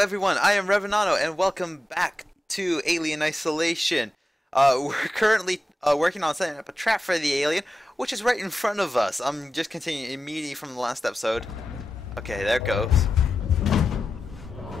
everyone, I am Revenano, and welcome back to Alien Isolation. Uh, we're currently uh, working on setting up a trap for the alien, which is right in front of us. I'm just continuing immediately from the last episode. Okay, there it goes.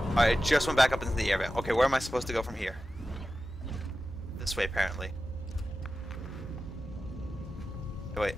Alright, just went back up into the air vent. Okay, where am I supposed to go from here? This way, apparently. Oh, wait.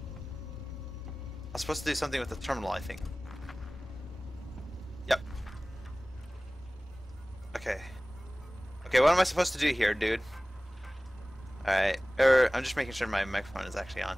I was supposed to do something with the terminal, I think. Yep. Okay. Okay, what am I supposed to do here, dude? Alright, er, I'm just making sure my microphone is actually on.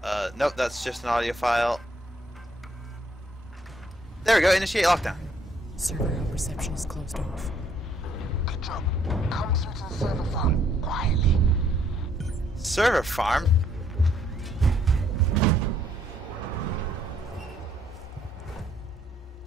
Uh, nope, that's just an audio file. There we go, initiate lockdown. Server reception is closed off. Good job. Come through to the server farm quietly. Server farm?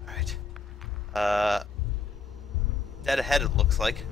Alright. Uh, dead ahead it looks like.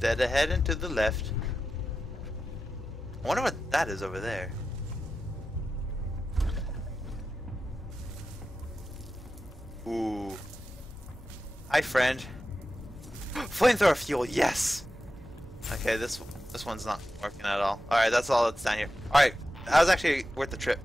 Dead ahead and to the left. I wonder what that is over there. Ooh. Hi, friend. Flamethrower fuel, yes! Okay, this this one's not working at all. Alright, that's all that's down here. Alright, that was actually worth the trip.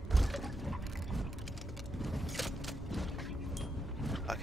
Okay.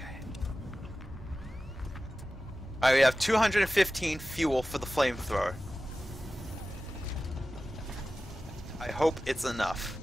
Alright, we have 215 fuel for the flamethrower. I hope it's enough.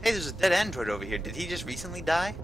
Hey, there's a dead android over here. Did he just recently die?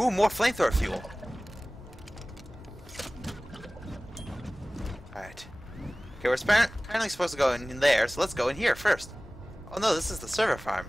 Ooh, more flamethrower fuel. Alright. Okay, we're apparent- apparently supposed to go in there, so let's go in here first. Oh no, this is the server farm.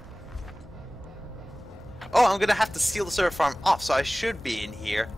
Oh, I'm gonna have to seal the server farm off, so I should be in here.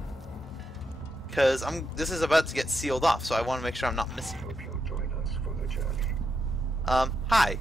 Cause I'm this is about to get sealed off, so I want to make sure I'm not missing. Hope you'll join us for the journey. Um, hi.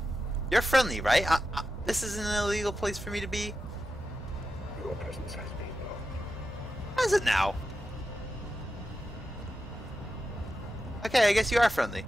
You're friendly, right? I, I, this isn't an illegal place for me to be. Your presence has been known. How's it now? Okay, I guess you are friendly.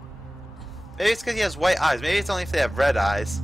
Maybe it's because he has white eyes. Maybe it's only if they have red eyes.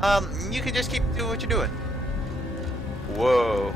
Um, you can just keep doing what you're doing. Whoa.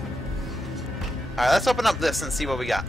Alright, let's open up this and see what we got.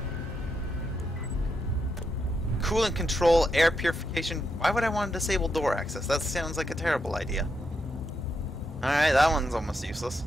Coolant control, air purification. Why would I want to disable door access? That sounds like a terrible idea. Alright, that one's almost useless.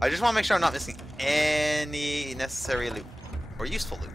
I just want to make sure I'm not missing any necessary loot. Or useful loot.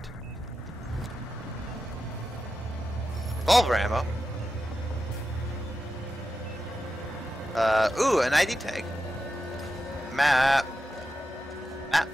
Revolver ammo. Uh, ooh, an ID tag. Map. Map.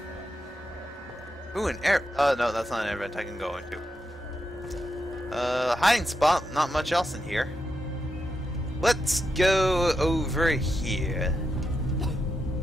Ooh, an air. Uh, no, that's not an event I can go into. Uh, hiding spot. Not much else in here. Let's go over here.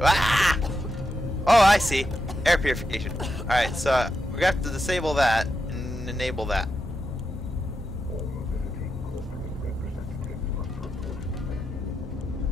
Ah! Oh, I see. Air purification. Alright, so we're have to disable that and enable that.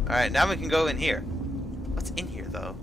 Alright, now we can go in here. What's in here, though?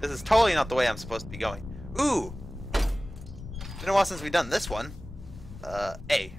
This is totally not the way I'm supposed to be going. Ooh! Been a while since we've done this one. Uh, A.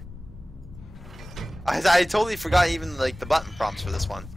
I, I totally forgot even, like, the button prompts for this one.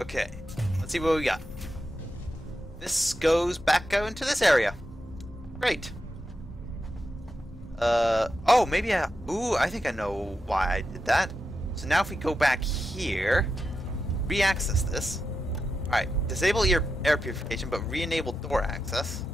Okay. Let's see what we got. This goes back out into this area. Great. Uh, oh, maybe I, ooh, I think I know why I did that. So now if we go back here, re-access this. Alright, disable air, air purification, but re-enable door access.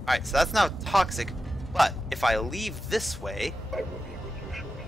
Alright, so that's now toxic, but if I leave this way, I will be with you shortly.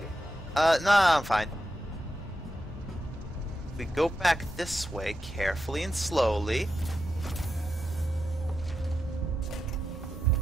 uh, no, I'm fine. We go back this way carefully and slowly.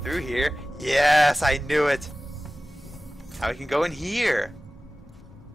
Through here. Yes, I knew it. Now we can go in here.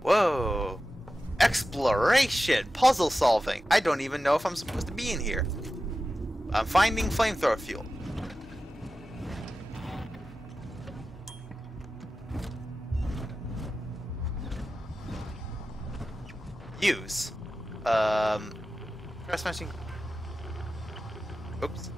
Whoa. Exploration. Puzzle solving. I don't even know if I'm supposed to be in here. I'm finding flamethrower fuel. Use. Um, press machine. Oops.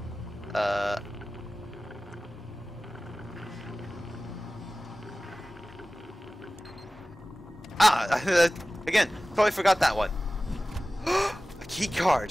Uh. Ah, again, probably forgot that one. a key card.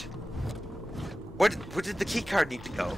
Where did, where did the key card need to go?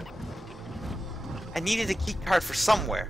I needed a key card for somewhere.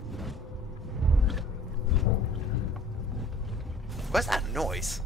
What's that noise?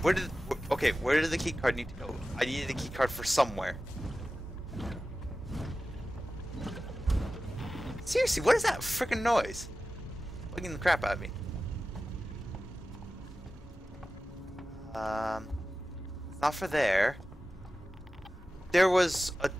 Where did... Okay, where did the key card need to go? I needed a key card for somewhere. Seriously, what is that freaking noise? Bugging the crap out of me. Um, not for there. There was a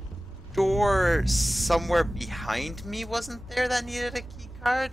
door somewhere behind me, wasn't there, that needed a key card?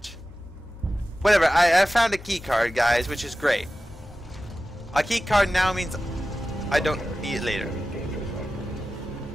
Whatever, I, I found a key card, guys, which is great. A key card now means I don't need it later.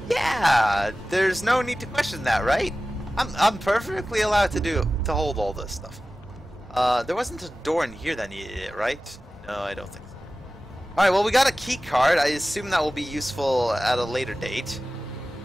Yeah, there's no need to question that, right? I'm, I'm perfectly allowed to do to hold all this stuff. Uh, there wasn't a door in here that needed it, right? No, I don't think. Alright, well we got a key card. I assume that will be useful at a later date.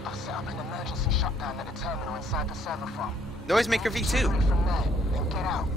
I'll set up an emergency shutdown at the terminal inside the server farm. Noisemaker V2. From there, then get out.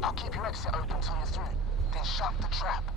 I'll keep your exit open till you're through. Then shut the trap.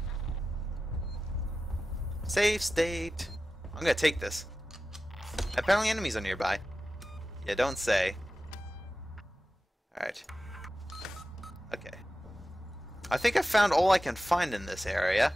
Safe state. I'm gonna take this. Apparently enemies are nearby. Yeah, don't say. Alright. Okay. I think I found all I can find in this area.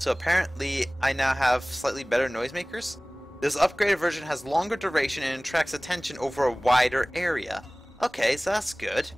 So apparently I now have slightly better noisemakers. This upgraded version has longer duration and attracts attention over a wider area. Okay, so that's good.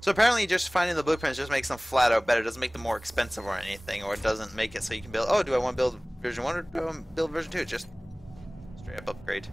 So apparently just finding the blueprints just makes them flat out better. It doesn't make them more expensive or anything, or it doesn't make it so you can build, oh, do I want to build version 1 or do I want to build version 2? Just straight up upgrade.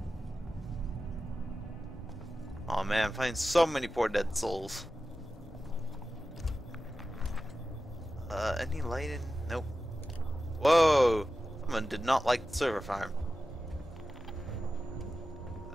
Oh man, I'm finding so many poor dead souls. Uh, any light in? Nope. Whoa! Someone did not like the server farm.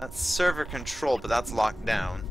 That's server control, but that's locked down.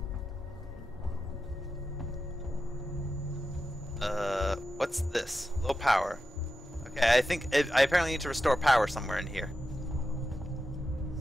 Uh, what's this? Low power. Okay, I think it, I apparently need to restore power somewhere in here.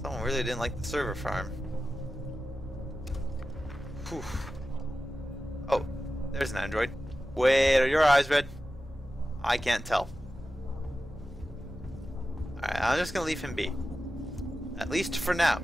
Someone really didn't like the server farm. Whew. Oh, there's an android. Wait, are your eyes red? I can't tell. Alright, I'm just gonna leave him be. At least for now.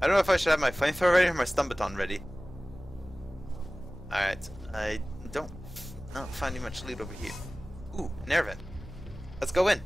I don't know if I should have my flamethrower ready or my stun baton ready. Alright, I don't not finding much loot over here. Ooh, an. Let's go in.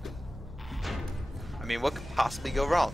I mean, what could possibly go wrong?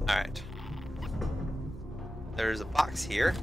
Alright. There's a box here.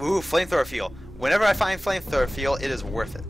Ooh, flamethrower fuel. Whenever I find flamethrower fuel, it is worth it.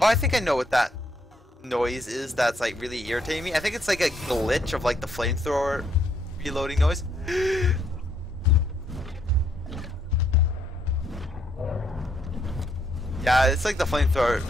Oh, I think I know what that noise is that's like really irritating me. I think it's like a glitch of like the flamethrower reloading noise. yeah, it's like the flamethrower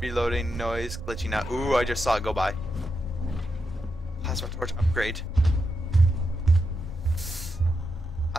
reloading noise glitching out. Ooh, I just saw it go by. Plasma torch upgrade.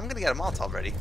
I'm gonna get a Molotov ready.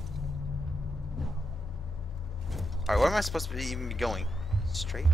Alright, where am I supposed to be even be going? Straight?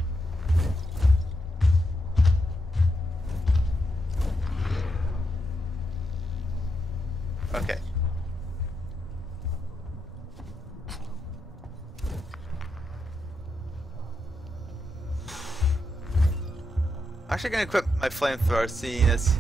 Okay. I'm actually gonna equip my flamethrower, seeing as...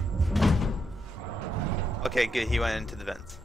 Okay, good, he went into the vents.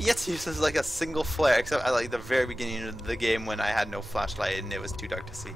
Yet to use this like a single flare, except at like the very beginning of the game when I had no flashlight and it was too dark to see.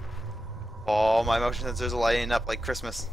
Oh, my motion sensors are lighting up like Christmas.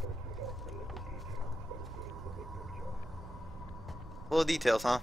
Little details, huh?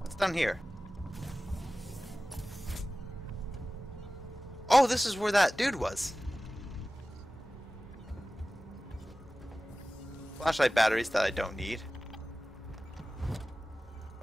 What's down here? Oh, this is where that dude was. Flashlight batteries that I don't need.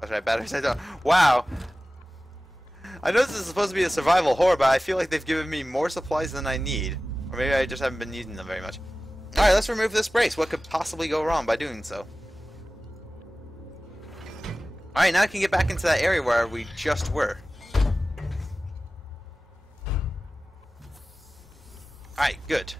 Wow! I know this is supposed to be a survival horror, but I feel like they've given me more supplies than I need. Or maybe I just haven't been using them very much. Alright, let's remove this brace. What could possibly go wrong by doing so? Alright, now I can get back into that area where we just were. Alright, good.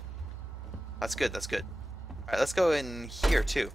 That's good, that's good. Alright, let's go in here too.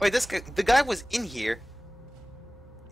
Wait, this guy, the guy was in here.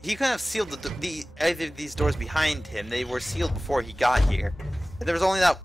He couldn't have sealed the, the either of these doors behind him. They were sealed before he got here. There was only that.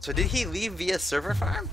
So did he leave via server farm?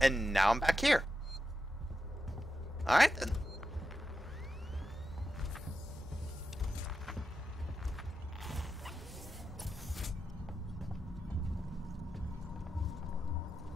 And now I'm back here. Alright then.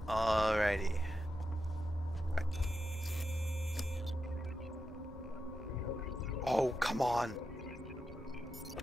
Alrighty. Oh, come on.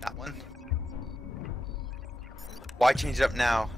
That one. Why change it up now?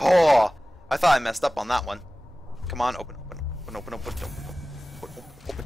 Oh, I thought I messed up on that one. Come on, open, open, open, open, open, open, open, open.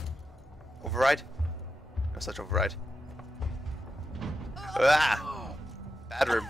Override? No such override. Ah! Bad room.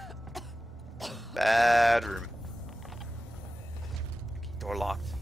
Bad room. Door locked.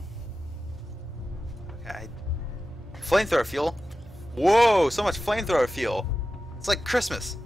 Okay. Flamethrower fuel. Whoa, so much flamethrower fuel. It's like Christmas.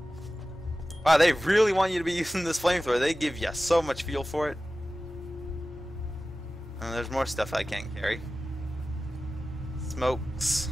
Wow, they really want you to be using this flamethrower. They give you so much fuel for it. And there's more stuff I can't carry. Smokes.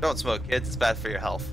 Don't smoke, kids. It's bad for your health.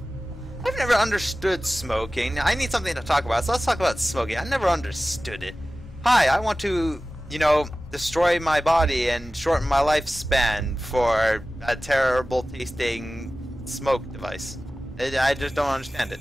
I've never understood smoking. I need something to talk about, so let's talk about smoking. I never understood it. Hi, I want to, you know, destroy my body and shorten my lifespan for a terrible tasting smoke device. I I just don't understand it.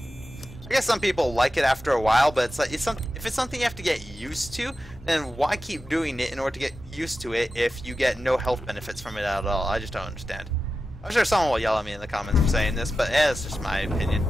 I guess some people like it after a while, but it's like it's some, if it's something you have to get used to, then why keep doing it in order to get used to it if you get no health benefits from it at all? I just don't understand. I'm sure someone will yell at me in the comments for saying this, but eh, it's just my opinion.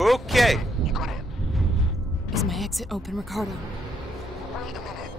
Okay. It. Is my exit open, Ricardo? Wait a minute.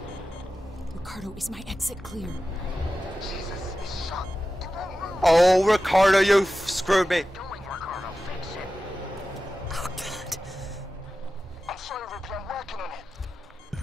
Ricardo, is my exit clear? Jesus, Oh, Ricardo, you f- screwed me. Doing, Ricardo. Fix it. Oh, God. I'm sorry, Ripley. I'm working on it.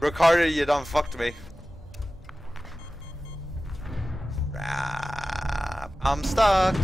Ricardo, you done fucked me. Ah, I'm stuck.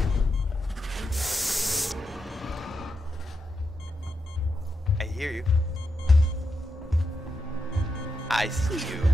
I hear you. I see you.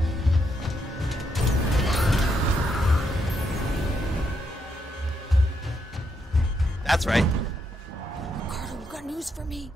Got news for me?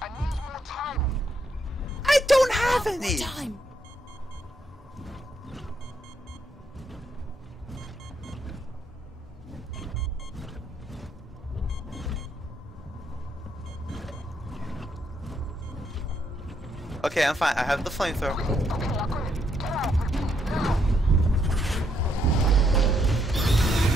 I need more time. I don't have any. What time? Okay, I'm fine. I have the flamethrower. Okay, I got it. Get out, Ripley. Now.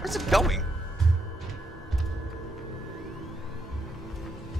Where's it going?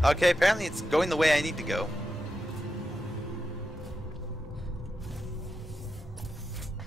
Okay, apparently it's going the way I need to go.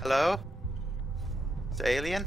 Hello? Is it alien?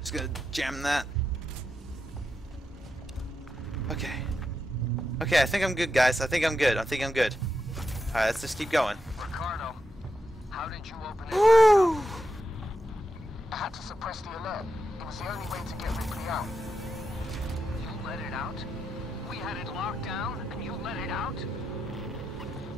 Just gonna jam that. Okay. Okay, I think I'm good, guys. I think I'm good. I think I'm good. Alright, let's just keep going. Ricardo, how did you open it? Woo! I had to suppress the alert. It was the only way to get Ripley out. You let it out? We had it locked down, and you let it out?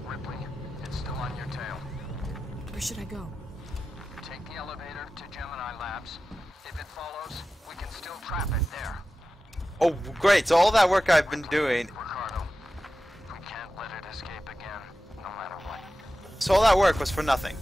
Ripley, it's still on your tail. Where should I go? Take the elevator to Gemini Labs. If it follows, we can still trap it there. Oh, great. So all that work I've been doing, Ricardo, we can't let it escape again, no matter what. So all that work was for nothing.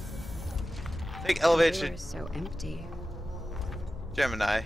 Take elevator You're so empty. Gemini.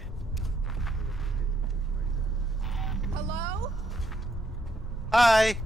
Hello? Hi.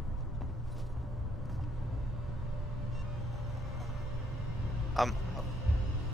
Um.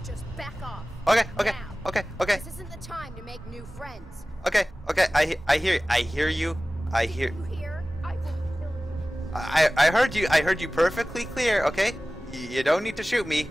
Just back off. Okay. Okay. Now. Okay. Okay. This isn't the time to make new friends. Okay. Okay. I I hear I hear you. I hear. You hear? I will kill you. I I heard you. I heard you perfectly clear. Okay. You, don't need to shoot me.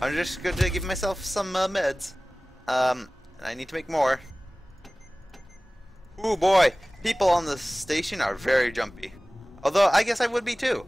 I'm just going to give myself some uh, meds. Um. I need to make more. Ooh boy, people on the station are very jumpy. Although I guess I would be too.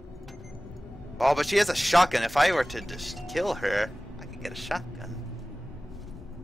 Oh, but she has a shotgun. If I were to just kill her, I could get a shotgun.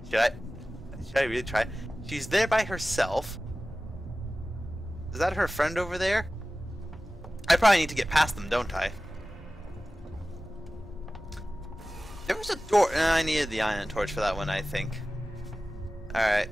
Should I? Should I really try? She's there by herself. Is that her friend over there? I probably need to get past them, don't I? There was a door. Uh, I needed the ion torch for that one, I think. Alright.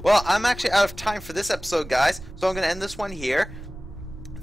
Well, I'm actually out of time for this episode, guys, so I'm going to end this one here.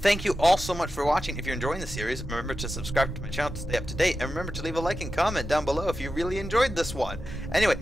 Thank you all so much for watching. If you're enjoying the series, remember to subscribe to my channel to stay up to date, and remember to leave a like and comment down below if you really enjoyed this one. Anyway,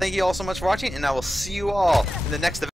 thank you all so much for watching, and I will see you all in the next